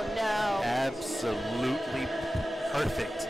Oh no. Absolutely perfect.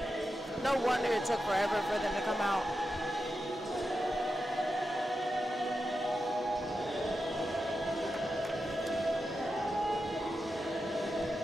No wonder it took forever for them to come out.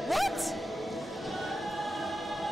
What?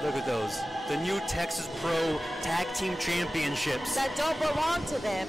Look at those. The new Texas Pro Tag Team Championships. That don't belong to them.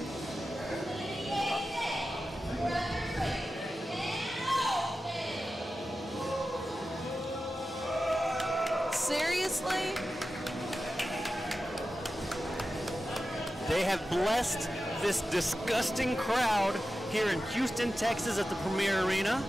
Have blessed this disgusting crowd here in Houston, Texas at the Premier Arena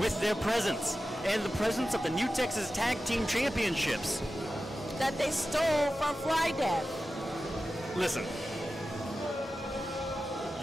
with their presence and the presence of the new Texas Tag Team Championships. That they stole from Fly Def. Listen,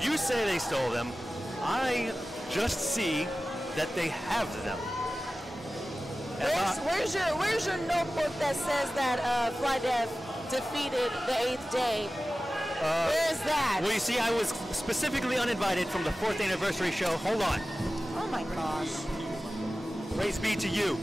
you say they stole them. I just see that they have them. Where's, where's your Where's your notebook that says that uh, Fly Def defeated the Eighth Day? Uh, Where is that? well, you see, I was specifically uninvited from the fourth anniversary show. Hold on. oh my gosh! Praise be to you,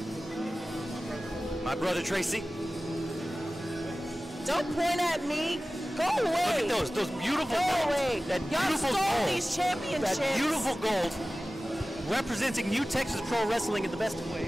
my brother Tracy. Don't point at me. Go away. Look at those, those beautiful Go gold. away. That Y'all beautiful stole gold. these championships. That beautiful gold representing New Texas Pro Wrestling in the best way.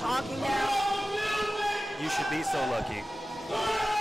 Talking now. You should be so lucky.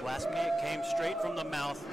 Blasphemy. It came straight from the mouth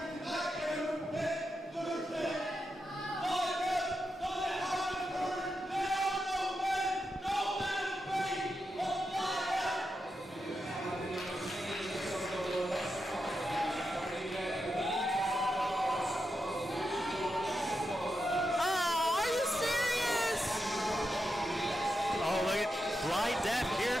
Fly Def here,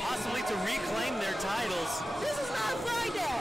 possibly to reclaim their titles. This is not Friday.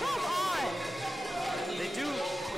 Come on. They do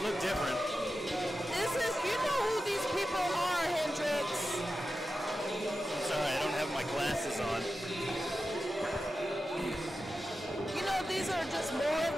look different. This is, you know who these people are, Hendricks. Sorry, I don't have my glasses on. You know these are just more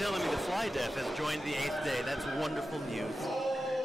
telling me the Fly Def has joined the eighth day. That's wonderful news.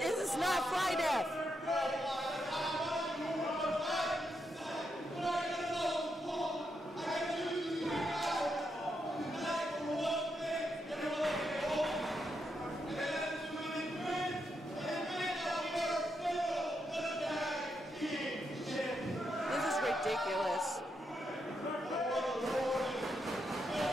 This is not Friday. This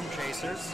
Storm Chasers,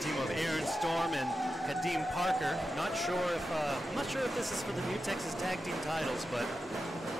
team of Aaron Storm and Kadeem Parker. Not sure if uh, I'm not sure if this is for the new Texas Tag Team titles, but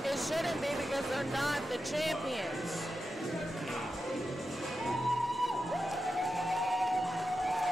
It shouldn't be because they're not the champions.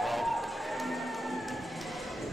well,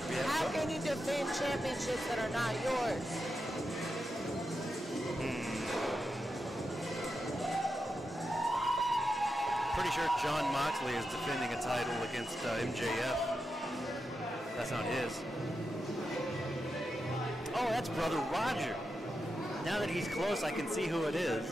we How can you defend championships that are not yours? Pretty sure Jon Moxley is defending a title against uh, MJF. That's not his. Oh, that's brother Roger. Now that he's close, I can see who it is.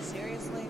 Seriously?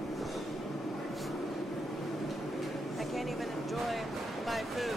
I can't even enjoy my food.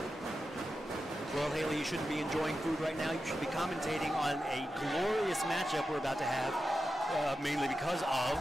Well, Haley, you shouldn't be enjoying food right now. You should be commentating on a glorious matchup we're about to have, uh, mainly because of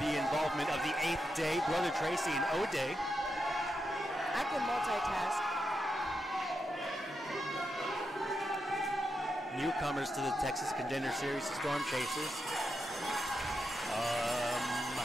the involvement of the eighth day, Brother Tracy and O'Day. I can multitask. Newcomers to the Texas Contender Series, the Storm Chasers. Um,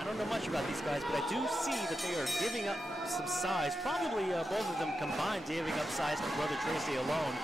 I don't know much about these guys, but I do see that they are giving up some size. Probably uh, both of them combined giving up size for Brother Tracy alone.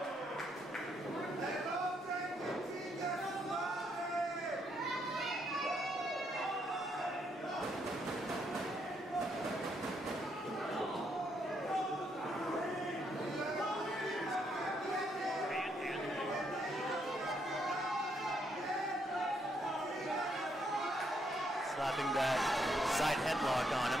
Headlock on him.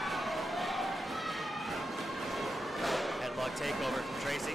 Headlock takeover from Tracy.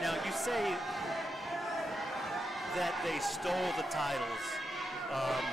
Now you say that they stole the titles. Um,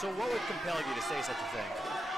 so what would compel you to say such a thing?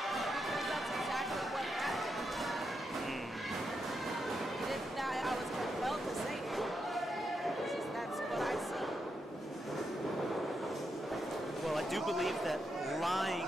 believe that lying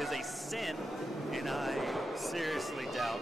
is a sin, and I seriously doubt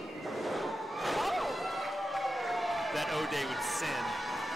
that O'Day would sin.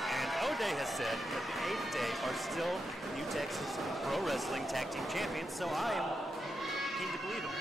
And O'Day has said that the Eighth Day are still New Texas Pro Wrestling Tag Team Champions, so I am keen to believe him.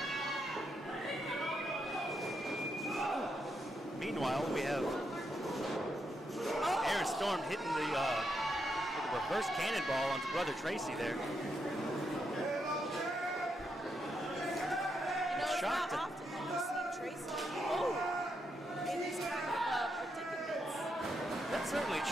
Meanwhile, we have Aaron Storm hitting the, uh, the reverse cannonball onto Brother Tracy there.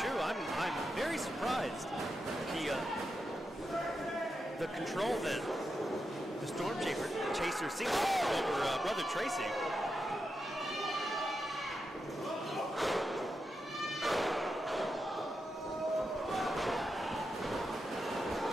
True. I'm I'm very surprised. The uh, the control that the Storm Chaser, Chaser seems to have over uh, Brother Tracy.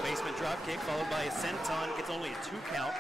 Basement drop kick followed by a senton gets only a two count.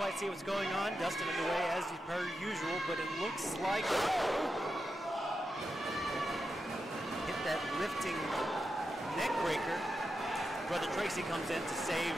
Quite see what's going on. Dustin in the way as per usual, but it looks like hit that lifting neck breaker. Brother Tracy comes in to save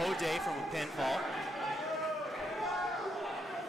O'Day from a pinfall.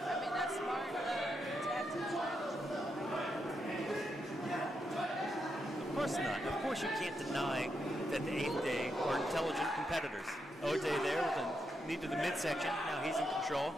I mean, that's smart uh, tag team strategy. Of course not. Of course you can't deny that the eighth day are intelligent competitors. O'Day there with midsection. Now he's in control.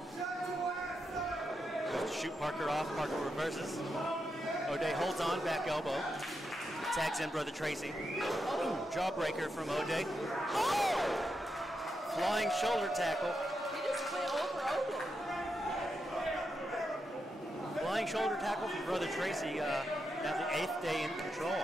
Goes to shoot Parker off. Parker reverses. O'Day holds on, back elbow. Tags in Brother Tracy. Jawbreaker from O'Day. Flying shoulder tackle. He just went over Odo. Flying shoulder tackle from Brother Tracy. Uh, now the eighth day in control.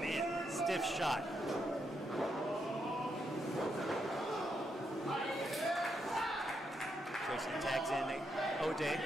Man, stiff shot. Tracy tags in oh, O'Day.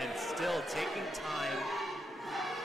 And still taking time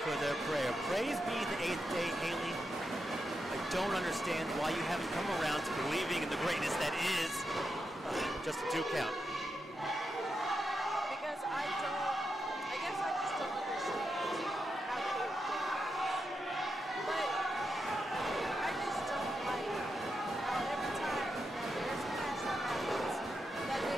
for their prayer. Praise be the eighth day, Haley. I don't understand why you haven't come around to believing in the greatness that is just a two count.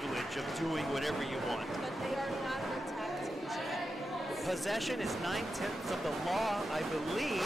Privilege of doing whatever you want. But they are not the tag team champions. Possession is nine tenths of the law, I believe.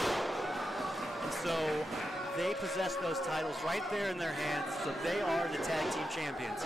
And so they possess those titles right there in their hands. So they are the tag team champions.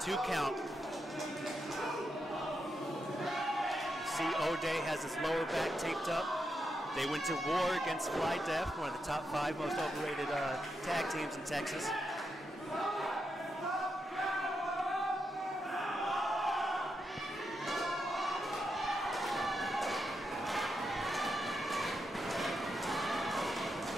Two count. See O'Day has his lower back taped up. They went to war against Fly Def, one of the top five most overrated uh, tag teams in Texas.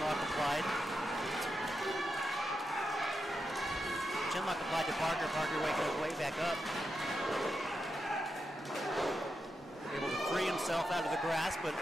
Chinlock applied. Chinlock applied to Parker. Parker waking his way back up. Able to free himself out of the grasp, but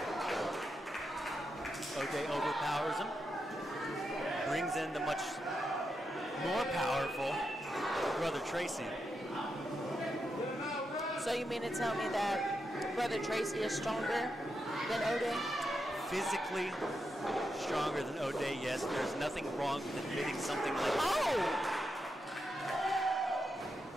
O'Day overpowers him. Brings in the much more powerful Brother Tracy. So you mean to tell me that Brother Tracy is stronger than O'Day? Physically stronger than O'Day, yes. There's nothing wrong with admitting something like Oh!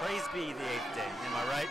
Praise be the eighth day. Am I right?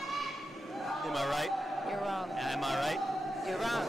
Am I right? You're wrong. Am I right? You're wrong.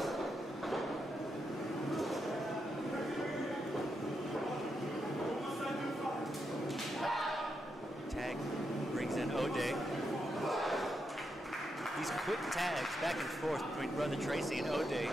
Tag brings in O'Day. These quick tags back and forth between Brother Tracy and O'Day,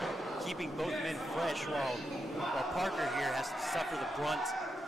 keeping both men fresh while, while Parker here has to suffer the brunt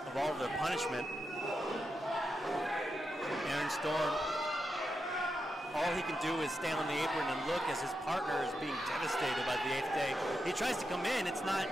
of all of their punishment. Aaron Storm, all he can do is stand on the apron and look as his partner is being devastated by the eighth day. He tries to come in. It's not.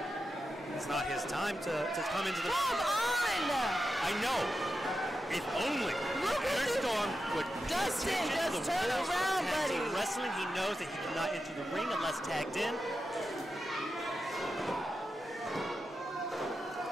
It's not his time to, to come into the. Come on! I know. If only Look at Aaron this- Storm would Dustin, just turn around, buddy. Wrestling. He knows that he cannot enter the ring unless tagged in.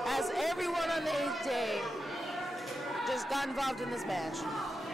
As everyone on the eighth day just got involved in this match.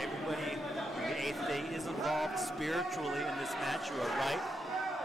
Everybody in the eighth day is involved spiritually in this match. You are right.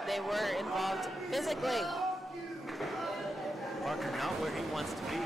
They were involved physically. Parker not where he wants to be.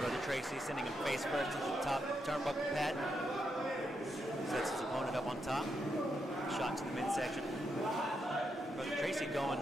Brother Tracy sending him face first into the top turnbuckle pad. Sets his opponent up on top. Shot to the midsection. Brother Tracy going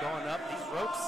going up these ropes.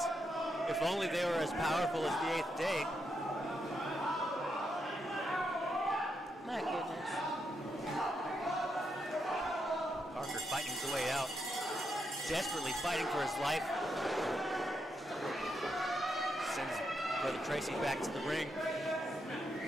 If only they were as powerful as the eighth day. My goodness. Parker fighting his way out. Desperately fighting for his life. Sends Brother Tracy back to the ring.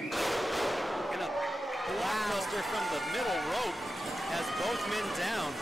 And a blockbuster from the middle rope has both men down.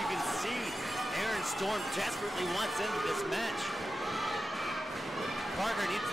You can see Aaron Storm desperately wants into this match. Parker needs,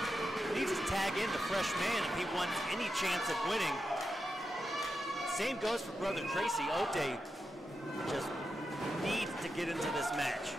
needs to tag in the fresh man if he wants any chance of winning. Same goes for brother Tracy. Ote just needs to get into this match.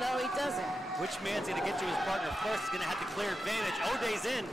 No, he doesn't. Which man's going to get to his partner first is going to have the clear advantage. O'Day's in.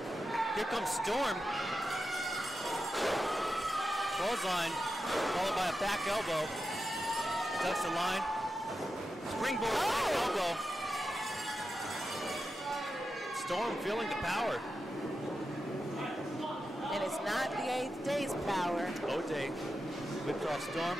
Here comes Storm. Clothesline, followed by a back elbow. Tucks the line. Springboard back Oh! elbow. Storm feeling the power. And it's not the eighth day's power. O'Day whipped off Storm.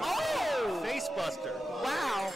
Oh! Face buster. Wow.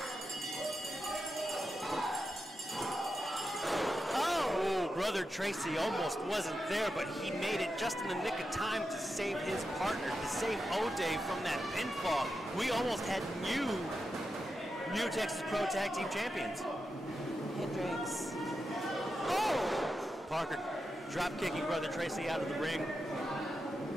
Brother Tracy almost wasn't there, but he made it just in the nick of time to save his partner, to save O'Day from that pinfall. We almost had new, new Texas Pro Tag Team Champions. Hendricks. Oh! Parker drop kicking brother Tracy out of the ring.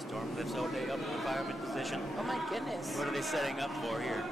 Storm lifts O'Day up in the fireman position. Oh my goodness. What are they setting up for here?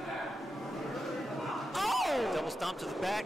Oh! Double stomp to the back.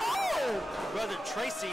Oh! Brother Tracy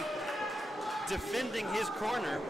defending his corner.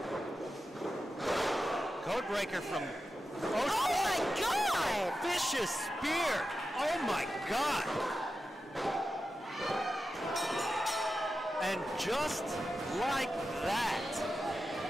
Codebreaker from Oh my god! Vicious Spear. Oh my God. And just like that,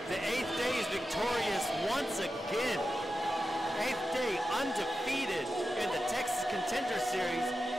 the eighth day is victorious once again. Eighth day undefeated in the Texas Contender Series.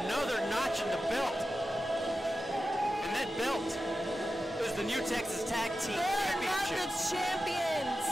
Another notch in the belt. And that belt is the new Texas Tag Team They're not Championship. the champions!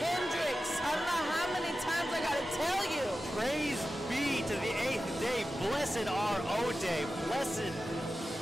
Hendricks, I don't know how many times I gotta tell you. Praise be to the eighth day. Blessed are O'Day. Blessed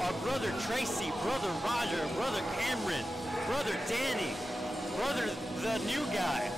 are brother Tracy, brother Roger, brother Cameron, brother Danny, brother the new guy.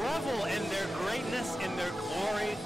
Revel in their greatness, in their glory,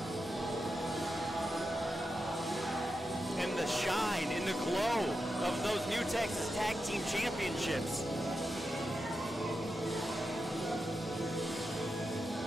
shine, in the glow of those new Texas Tag Team Championships.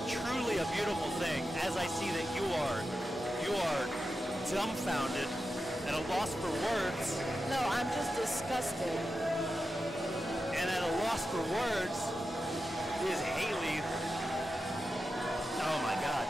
truly a beautiful thing as I see that you are you are dumbfounded at a loss for words No, I'm just disgusted. and at a loss for words is Haley. Oh my god.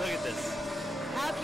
Look at this.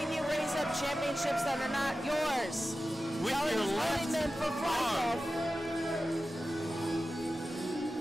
How you raise up championships that are not yours? With Y'all your left them for fly arm.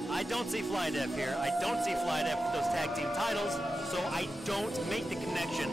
I don't see Fly Def here. I don't see Fly Def for those tag team titles, so I don't make the connection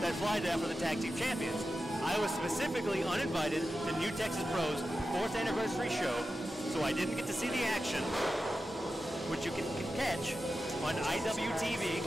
that Fly Def are the tag team champions. I was specifically uninvited to New Texas Pro's fourth anniversary show, so I didn't get to see the action, which you can, can catch on IWTV.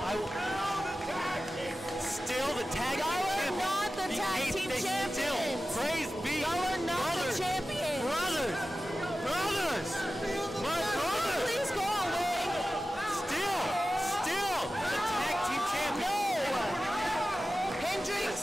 I tag team champions. Y'all are not the, tag team champions. Praise be. Y'all are not brothers. the champions. Brothers. Brothers. My brothers. Please go away. Still. Still. The tag team champions. No. Hendricks.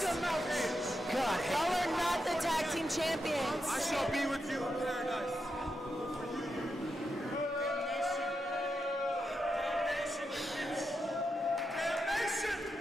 God. Y'all are not the tag team champions. I shall be with you in paradise.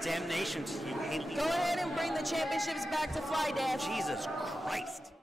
Damnation to you, Haley. Go ahead and bring the championships back to Fly Dash. Jesus Christ.